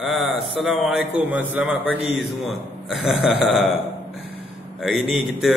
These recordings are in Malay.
Ah, Assalamualaikum, selamat pagi semua. Hari ni kita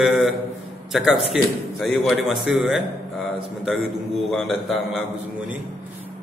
cakap sikit. Saya pun ada masa eh. Ah, sementara tunggu orang datang lah apa semua ni.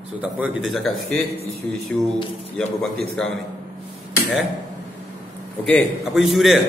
So tak apa, kita cakap sikit isu-isu yang berbangkit sekarang ni. Eh? Okey, apa isu dia?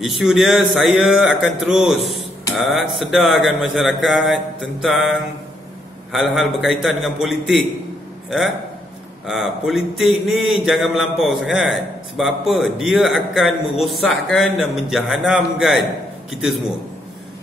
Isu dia saya akan terus ah, sedarkan masyarakat tentang hal-hal berkaitan dengan politik. Ya? Ha, politik ni jangan melampau sangat. Sebab apa? Dia akan merosakkan dan menjahanamkan kita semua.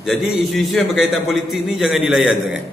Jadi isu-isu yang berkaitan politik ni jangan dilayan sangat.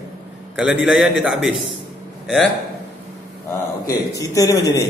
Kalau dilayan dia tak habis. Ya? Ha, Okey, cerita dia macam ni.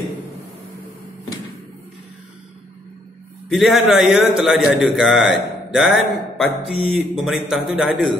Pilihan raya telah diadakan Dan parti pemerintah tu dah ada.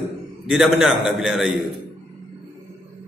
Dia dah menang dah pilihan raya tu.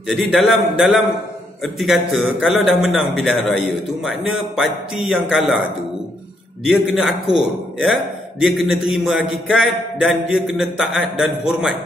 Jadi dalam dalam erti kata kalau dah menang pilihan raya tu makna parti yang kalah tu dia kena akur ya? Dia kena terima hakikat dan dia kena taat dan hormat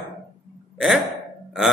eh ha,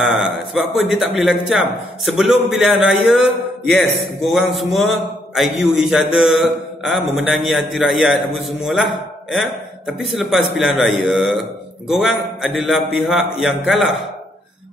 sebab apa? Dia tak boleh lah kecam sebelum pilihan raya yes korang semua argue each other ha, memenangi hati rakyat apa semualah ya? Tapi selepas pilihan raya korang adalah pihak yang kalah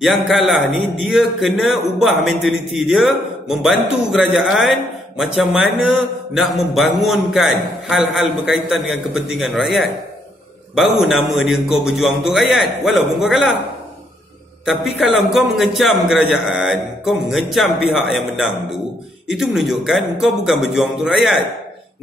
yang kalah ni dia kena ubah mentaliti dia membantu kerajaan macam mana nak membangunkan hal-hal berkaitan dengan kepentingan rakyat. Baru nama dia kau berjuang untuk rakyat walaupun kau kalah. Tapi kalau kau mengecam kerajaan, kau mengecam pihak yang menang tu, itu menunjukkan kau bukan berjuang untuk rakyat.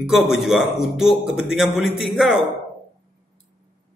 Kau berjuang untuk kepentingan politik kau.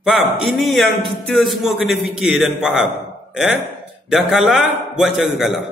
Faham? Ini yang kita semua kena fikir dan faham. Eh? Dah kalah, buat cara kalah.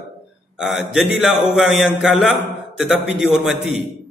Ha, jadilah orang yang kalah tetapi dihormati.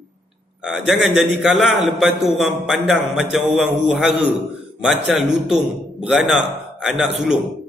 Ha, jangan jadi kalah lepas tu orang pandang macam orang huru-hara, macam lutung beranak anak sulung.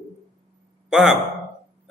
Faham?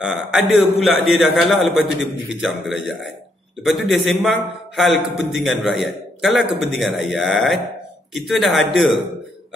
Ha, ada pula dia dah kalah lepas tu dia pergi kecam kerajaan. Lepas tu dia sembang hal kepentingan rakyat. Kalau kepentingan rakyat, kita dah ada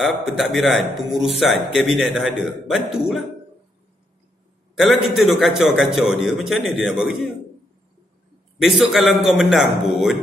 ha, pentadbiran, pengurusan, kabinet dah ada. Bantulah. Kalau kita duk kacau-kacau dia, macam mana dia nak buat kerja? Besok kalau kau menang pun,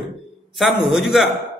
sama juga.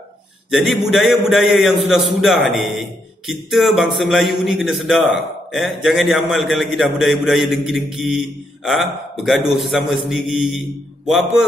Jadi budaya-budaya yang sudah-sudah ni, kita bangsa Melayu ni kena sedar. Eh? Jangan diamalkan lagi dah budaya-budaya dengki-dengki, ah, bergaduh sesama sendiri. Buat apa?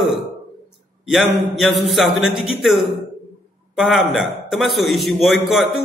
Yang yang susah tu nanti kita. Faham tak? Termasuk isu boykot tu.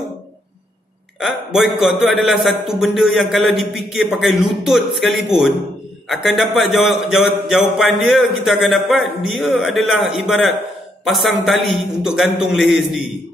Ha? Boykot tu adalah satu benda yang kalau dipikir pakai lutut sekalipun akan dapat jawab, jawab, jawapan dia kita akan dapat dia adalah ibarat pasang tali untuk gantung leher sendiri.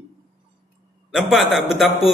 Nampak tak betapa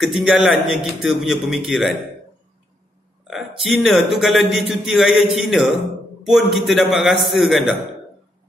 ketinggalannya kita punya pemikiran? Ha? Cina tu kalau dia cuti raya Cina pun kita dapat rasakan dah.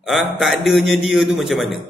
Ha? Tak adanya dia tu macam mana?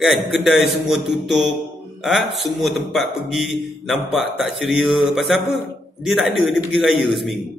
Kan? Kedai semua tutup, ha? semua tempat pergi nampak tak ceria pasal apa? Dia tak ada dia pergi raya seminggu.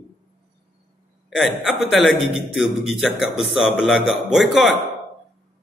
Kan? Apatah lagi kita pergi cakap besar belagak boykot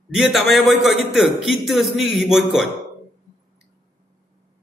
dia tak payah boykot kita. Kita sendiri boykot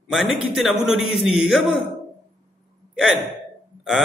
maknanya kita nak bunuh diri sendiri ke apa? Kan? Ha,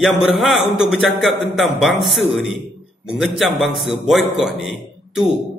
yang berhak untuk bercakap tentang bangsa ni mengecam bangsa boykot ni tu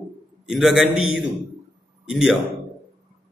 Indira Gandhi tu. India.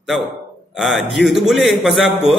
Tahu Ha, dia tu boleh pasal apa?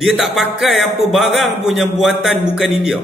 Dia tak pakai apa barang pun yang buatan bukan India.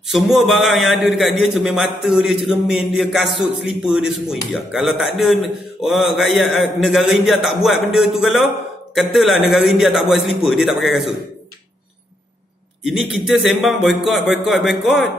Semua barang yang ada dekat dia cermin mata dia, cermin dia, kasut, slipper dia semua India. Kalau tak ada orang rakyat eh, negara India tak buat benda tu kalau katalah negara India tak buat slipper, dia tak pakai kasut. Ini kita sembang boykot, boykot, boykot.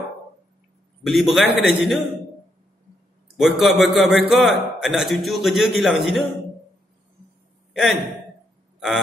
Beli beras kedai Cina. Boykot, boykot, boykot. Anak cucu kerja kilang Cina. Kan? Ha,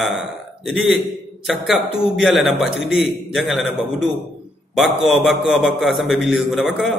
jadi cakap tu biarlah nampak cerdik, janganlah nampak bodoh. Bakar, bakar, bakar sampai bila kau nak bakar?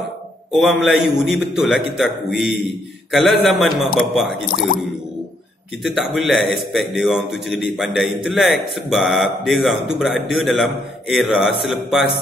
Orang Melayu ni betul lah kita akui. Kalau zaman mak bapak kita dulu, kita tak boleh expect dia orang tu cerdik pandai intelek sebab dia orang tu berada dalam era selepas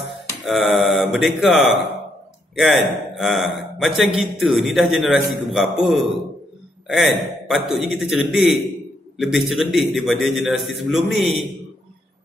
uh, merdeka. Kan? Ha, macam kita ni dah generasi ke berapa? Kan? Patutnya kita cerdik lebih cerdik daripada generasi sebelum ni.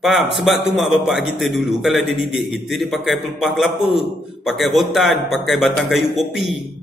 Faham? Sebab tu mak bapak kita dulu kalau dia didik kita dia pakai pelepah kelapa, pakai rotan, pakai batang kayu kopi.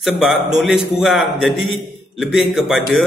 Sebab knowledge kurang. Jadi lebih kepada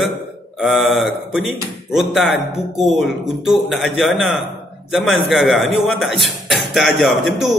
uh, apa ni rotan pukul untuk nak ajar anak zaman sekarang ni orang tak tak ajar macam tu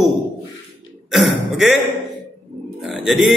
okey uh, jadi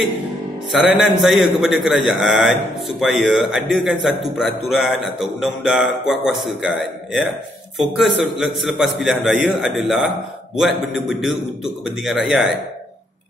saranan saya kepada kerajaan supaya adakan satu peraturan atau undang-undang kuat kuasakan ya fokus selepas pilihan raya adalah buat benda-benda untuk kepentingan rakyat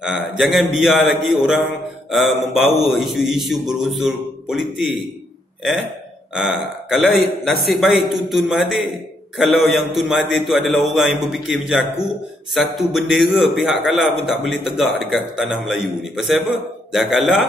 Ha, jangan biar lagi orang uh, membawa isu-isu berunsur politik. Eh? Ha, kalau nasib baik tu Tun Mahathir, kalau yang Tun Mahathir tu adalah orang yang berfikir macam aku, satu bendera pihak kalah pun tak boleh tegak dekat tanah Melayu ni. Pasal apa? Dah kalah,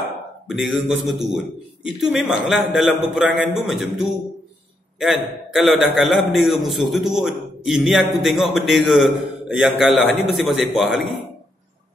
bendera kau semua turun. Itu memanglah dalam peperangan pun macam tu. Kan? Kalau dah kalah, bendera musuh tu turun. Ini aku tengok bendera yang kalah ni bersepah-sepah lagi.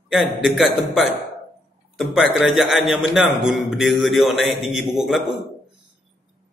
Kan dekat tempat tempat kerajaan yang menang pun bendera dia orang naik tinggi pokok kelapa.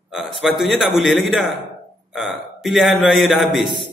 Ha, sepatutnya tak boleh lagi dah. Ha, pilihan raya dah habis.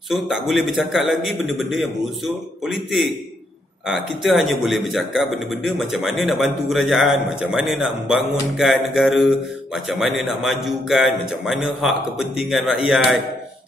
So tak boleh bercakap lagi benda-benda yang berunsur politik. Ha, kita hanya boleh bercakap benda-benda macam mana nak bantu kerajaan, macam mana nak membangunkan negara, macam mana nak majukan, macam mana hak kepentingan rakyat.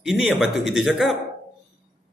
Ini yang patut kita cakap.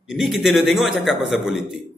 Ini kita dah tengok cakap pasal politik.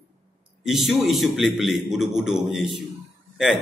Isu-isu pelik-pelik, bodoh-bodoh punya isu. Kan?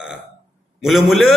Ha. Mula-mula,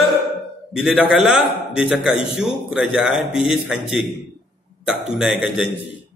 bila dah kalah, dia cakap isu kerajaan PH hancing. Tak tunaikan janji.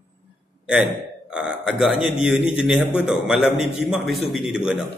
Kan? Ha. Agaknya dia ni jenis apa tau? Malam ni berjimak, besok bini dia beranak.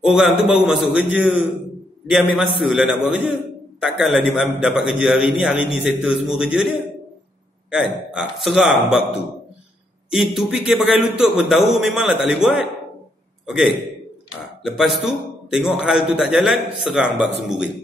Orang tu baru masuk kerja. Dia ambil masa lah nak buat kerja. Takkanlah dia dapat kerja hari ni, hari ni settle semua kerja dia. Kan? Ha. Serang bab tu. Itu fikir pakai lutut pun tahu memanglah tak boleh buat. Okey. Ha, lepas tu tengok hal tu tak jalan, serang bab semburit.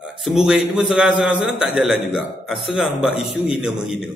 Ha, semburit ni pun serang-serang-serang tak jalan juga. Ha, serang bab isu hina menghina.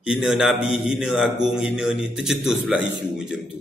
Hina Nabi, hina Agung, hina ni tercetus pula isu macam tu.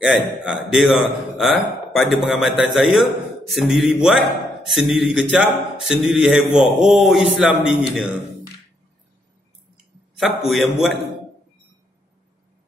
Kan? Ha, dia ha, pada pengamatan saya sendiri buat, sendiri kecap, sendiri heboh. Oh, Islam dihina. Siapa yang buat ni?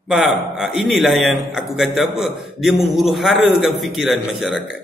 Faham? Ha, inilah yang aku kata apa? Dia menghuru-harakan fikiran masyarakat.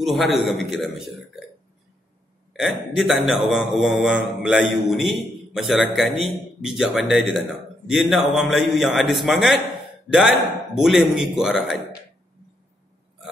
Huru-harakan fikiran masyarakat. Eh? Dia tak nak orang-orang Melayu ni, masyarakat ni bijak pandai dia tak nak. Dia nak orang Melayu yang ada semangat dan boleh mengikut arahan. Ha,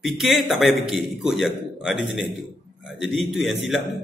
fikir tak payah fikir, ikut je aku. Ada jenis tu. Ha, jadi itu yang silap ni.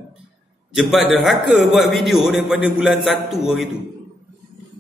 Jebat derhaka buat video daripada bulan 1 hari tu.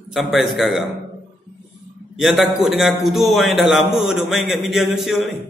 Sampai sekarang. Yang takut dengan aku tu orang yang dah lama duk main kat media sosial ni.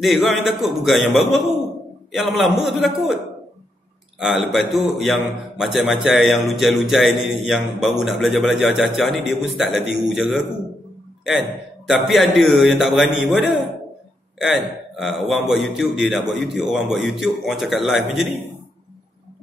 Dia orang yang takut bukan yang baru-baru. Yang lama-lama tu takut. Ha, lepas tu yang macam-macam yang lucai-lucai ni yang baru nak belajar-belajar cacah ni dia pun start lah tiru cara aku. Kan? Tapi ada yang tak berani pun ada. Kan? Ha, orang buat YouTube dia nak buat YouTube, orang buat YouTube orang cakap live macam ni.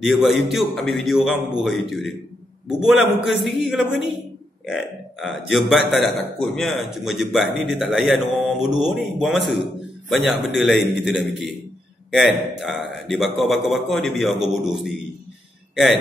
Dia buat YouTube, ambil video orang bubuh kat YouTube dia. Bubuh lah muka sendiri kalau berani. Kan? Ha, jebat tak ada takutnya. Cuma jebat ni dia tak layan orang-orang bodoh ni. Buang masa. Banyak benda lain kita dah fikir. Kan? Ha, dia bakar-bakar-bakar, dia biar orang bodoh sendiri. Kan?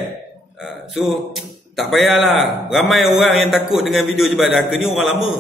Ha, so, tak payahlah. Ramai orang yang takut dengan video jebat daka ni orang lama.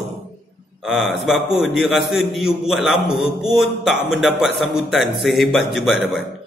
Ha, sebab apa? Dia rasa dia buat lama pun tak mendapat sambutan sehebat jebat dapat.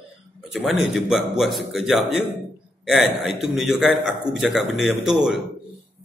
Macam mana je buat, buat sekejap je Kan ha, Itu menunjukkan aku bercakap benda yang betul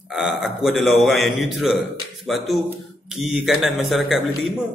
ha, Aku adalah orang yang neutral Sebab tu Kiri kanan masyarakat boleh terima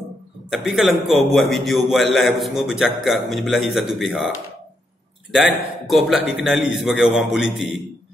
Tapi kalau kau buat video Buat live semua bercakap Menyebelahi satu pihak Dan kau pula dikenali sebagai orang politik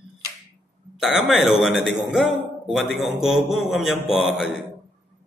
Tak ramai lah orang nak tengok kau Orang tengok kau pun orang menyampah saja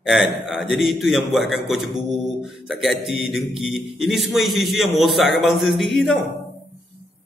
Kan? Ha, jadi itu yang buatkan kau cemburu, sakit hati, dengki. Ini semua isu-isu yang merosakkan bangsa sendiri tau.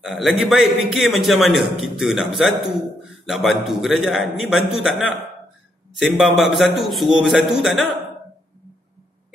Ha, lagi baik fikir macam mana kita nak bersatu, nak bantu kerajaan. Ni bantu tak nak. Sembang bab bersatu, suruh bersatu tak nak.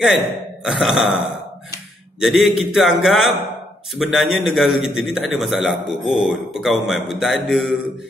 Kan? jadi kita anggap sebenarnya negara kita ni tak ada masalah apa pun. Perkauman pun tak ada.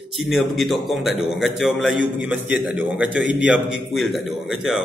Cina pergi tokong tak ada orang kacau. Melayu pergi masjid tak ada orang kacau. India pergi kuil tak ada orang kacau.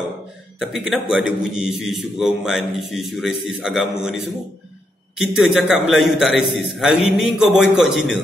Tapi kenapa ada bunyi isu-isu perkauman, isu-isu resis agama ni semua? Kita cakap Melayu tak resis. Hari ni kau boykot Cina.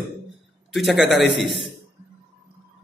Tu cakap tak resis.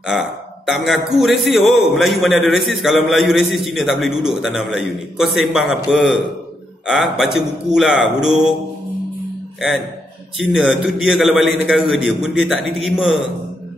Ah, ha, tak mengaku resis. Oh, Melayu mana ada resis? Kalau Melayu resis, Cina tak boleh duduk tanah Melayu ni. Kau sembang apa? Ah, ha, baca buku lah, bodoh. Kan? Cina tu dia kalau balik negara dia pun dia tak diterima.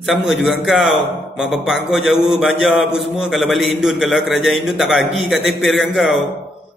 Sama juga kau. Mak bapak kau Jawa, Banjar apa semua. Kalau balik Indon, kalau kerajaan Indon tak bagi kat tepir kan kau.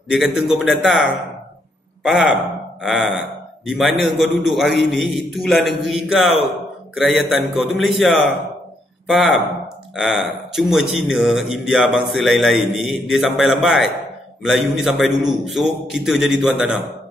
Dia kata kau pendatang. Faham? Ha. Di mana kau duduk hari ni, itulah negeri kau. Kerakyatan kau tu Malaysia. Faham? Ha. Cuma Cina, India, bangsa lain-lain ni, dia sampai lambat. Melayu ni sampai dulu. So, kita jadi tuan tanah.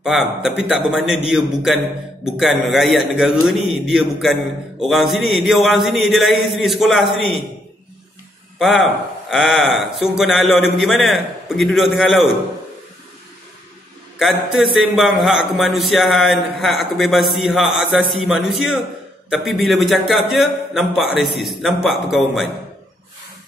Faham? Tapi tak bermakna dia bukan bukan rakyat negara ni. Dia bukan orang sini. Dia orang sini. Dia lahir sini. Sekolah sini. Faham? Ah, so kau nak halau dia pergi mana? Pergi duduk tengah laut. Kata sembang hak kemanusiaan, hak kebebasi, hak asasi manusia. Tapi bila bercakap je, nampak resis. Nampak perkauman.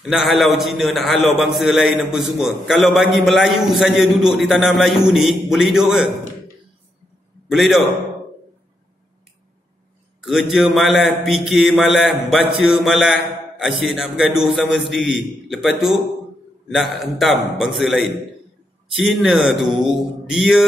Nak halau Cina, nak halau bangsa lain apa semua. Kalau bagi Melayu saja duduk di tanah Melayu ni, boleh hidup ke? Boleh hidup? Kerja malas, fikir malas, baca malas, asyik nak bergaduh sama sendiri. Lepas tu, nak hentam bangsa lain. Cina tu, dia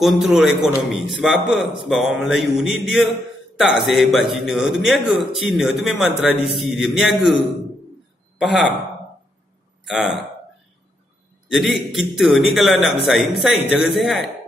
kontrol ekonomi. Sebab apa? Sebab orang Melayu ni, dia tak sehebat Cina tu meniaga. Cina tu memang tradisi dia meniaga. Faham? Ha. Jadi, kita ni kalau nak bersaing, bersaing cara sehat.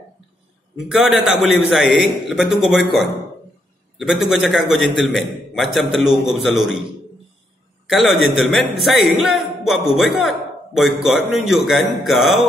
Engkau dah tak boleh bersaing Lepas tu kau boykot Lepas tu kau cakap kau gentleman Macam telur kau besar lori Kalau gentleman Bersaing lah Buat apa boykot Boykot menunjukkan kau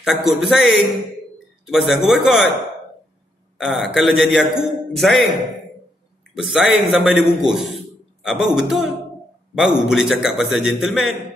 Takut bersaing Itu pasal kau boykot ha, Kalau jadi aku Bersaing Bersaing sampai dia bungkus. Ha, Baru betul. Baru boleh cakap pasal gentleman.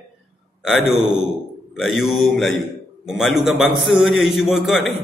Aduh Melayu Melayu. Memalukan bangsa je isu boykot ni.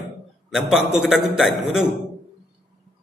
Nampak kau ketakutan kau tahu.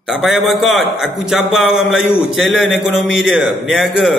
Tak payah boykot Aku cabar orang Melayu. Challenge ekonomi dia. Niaga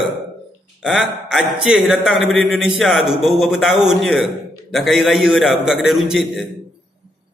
ha? Aceh datang daripada Indonesia tu Baru berapa tahun je. Dah kaya raya dah Buka kedai runcit je.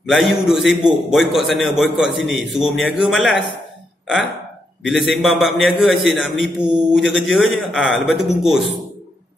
Melayu duduk sibuk Boykot sana Boykot sini. Suruh meniaga malas. Ha? Bila sembang bab meniaga Asyik nak menipu je kerja je ha? Lepas tu bungkus.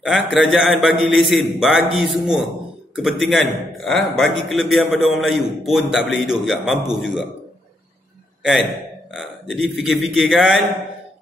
Ha? Kerajaan bagi lesen Bagi semua kepentingan ha, bagi kelebihan pada orang Melayu pun tak boleh hidup juga mampu juga. Kan? Ha, jadi fikir-fikirkan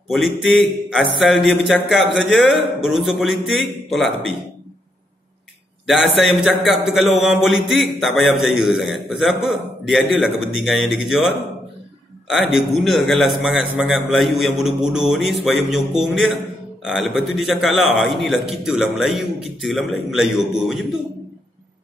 politik asal dia bercakap saja berunsur politik tolak tepi. Dan asal yang bercakap tu kalau orang politik tak payah percaya sangat. Pasal apa? Dia adalah kepentingan yang dia kejar ha, dia gunakanlah semangat-semangat Melayu yang bodoh-bodoh ni supaya menyokong dia ha, lepas tu dia cakap lah inilah kita lah Melayu kita lah Melayu Melayu apa macam tu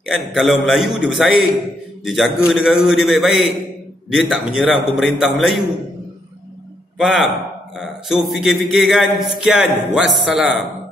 Kan kalau Melayu dia bersaing, dia jaga negara dia baik-baik. Dia tak menyerang pemerintah Melayu. Faham? Ha, so fikir-fikir kan sekian. Wassalam.